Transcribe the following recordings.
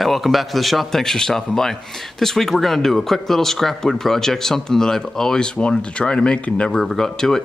Hi, welcome back to the shop. Thanks for stopping by. This week we're going to do a quick little scrap wood project, something that I've always wanted to try to make and never ever got to it.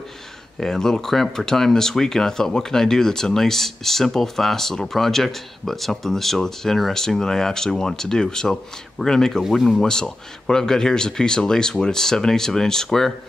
And a little cramped for time this week, and I thought, what can I do that's a nice, simple, fast little project, but something that's still that's interesting that I actually want to do. So we're going to make a wooden whistle. What I've got here is a piece of lace wood. It's 7 eighths of an inch square,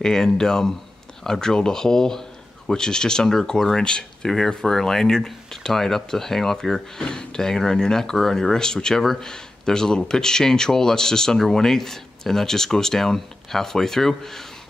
and um, I've drilled a hole which is just under a quarter inch through here for a lanyard to tie it up to hang off your, to hang it around your neck or on your wrist, whichever. There's a little pitch change hole that's just under one eighth and that just goes down halfway through.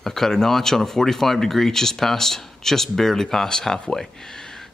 I've cut a notch on a 45 degree just past, just barely past halfway.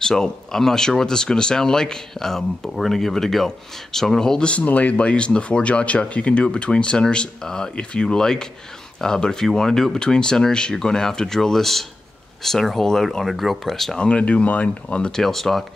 So I'm not sure what this is going to sound like, um, but we're going to give it a go. So I'm going to hold this in the lathe by using the four jaw chuck. You can do it between centers uh, if you like, uh, but if you want to do it between centers, you're going to have to drill this center hole out on a drill press. Now I'm going to do mine on the tailstock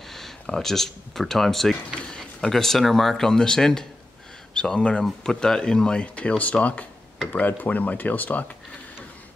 uh, just for time's sake. I've got center marked on this end, so I'm going to put that in my tailstock, the brad point in my tailstock.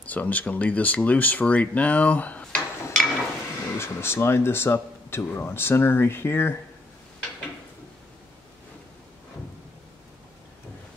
So I'm just going to leave this loose for right now. I'm just going to slide this up to we're on center right here.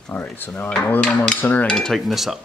All right, so now I know that I'm on center, I can tighten this up.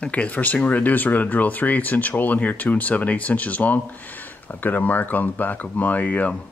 Okay, the first thing we're going to do is we're going to drill a 3 8 inch hole in here, 2 and 7 8 inches long. I've got a mark on the back of my um,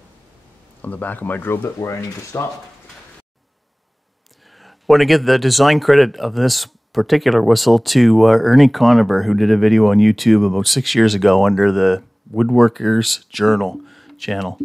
on the back of my drill bit where I need to stop. I want to give the design credit of this particular whistle to uh, Ernie Conover, who did a video on YouTube about six years ago under the Woodworkers Journal channel.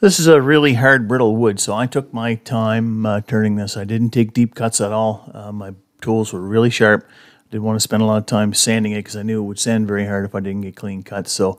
This is a really hard brittle wood, so I took my time uh, turning this. I didn't take deep cuts at all. Uh, my tools were really sharp. I Didn't want to spend a lot of time sanding it because I knew it would sand very hard if I didn't get clean cuts. So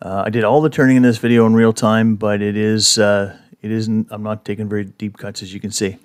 uh, I did all the turning in this video in real time, but it is uh, it isn't. I'm not taking very deep cuts as you can see.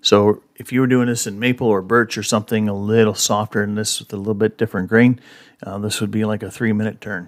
So if you were doing this in maple or birch or something a little softer than this with a little bit different grain, uh, this would be like a three minute turn.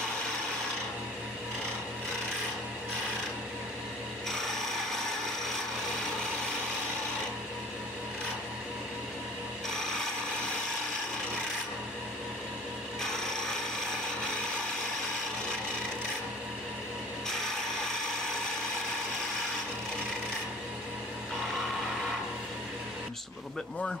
Bit more.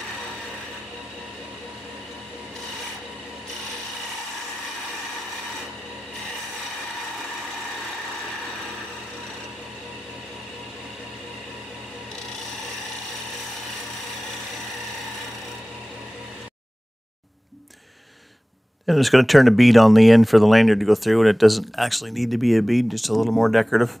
And I'm just going to turn a bead on the end for the lanyard to go through, and it doesn't actually need to be a bead, just a little more decorative.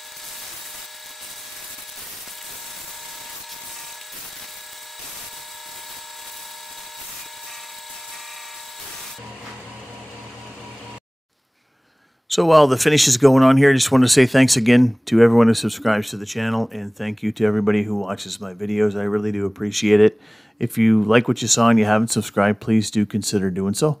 So while the finish is going on here, I just want to say thanks again to everyone who subscribes to the channel and thank you to everybody who watches my videos. I really do appreciate it. If you like what you saw and you haven't subscribed, please do consider doing so.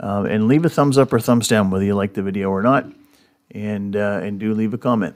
Uh, and leave a thumbs up or thumbs down whether you like the video or not. And, uh, and do leave a comment.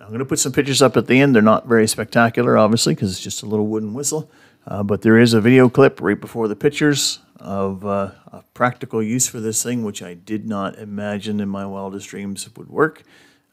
I'm going to put some pictures up at the end. They're not very spectacular, obviously, because it's just a little wooden whistle. Uh, but there is a video clip right before the pictures of uh, a practical use for this thing, which I did not imagine in my wildest dreams would work.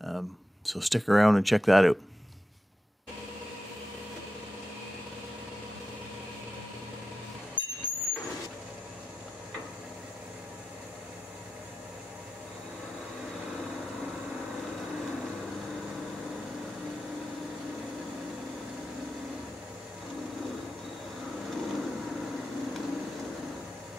Um, so stick around and check that out.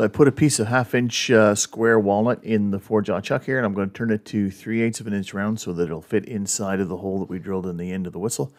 So I put a piece of half inch uh, square walnut in the four jaw chuck here and I'm going to turn it to 3 eighths of an inch round so that it'll fit inside of the hole that we drilled in the end of the whistle.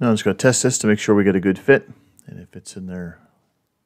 Now I'm just going to test this to make sure we get a good fit and if it's in there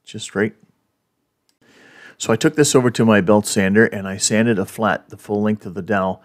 just right. So I took this over to my belt sander and I sanded a flat the full length of the dowel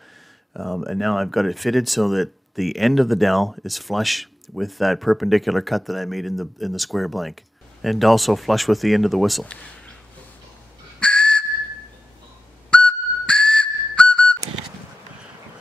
um, and now I've got it fitted so that the end of the dowel is flush with that perpendicular cut that I made in the in the square blank and also flush with the end of the whistle.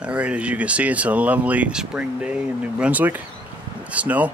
All right, as you can see, it's a lovely spring day in New Brunswick with snow.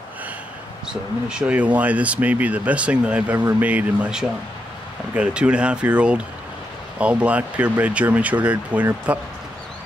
So I'm going to show you why this may be the best thing that I've ever made in my shop. I've got a two and a half year old, all black, purebred German short-haired pointer pup.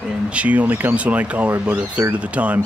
And she only comes when I call her about a third of the time.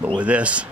But with this,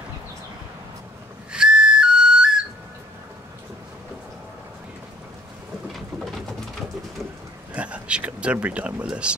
she comes every time with this.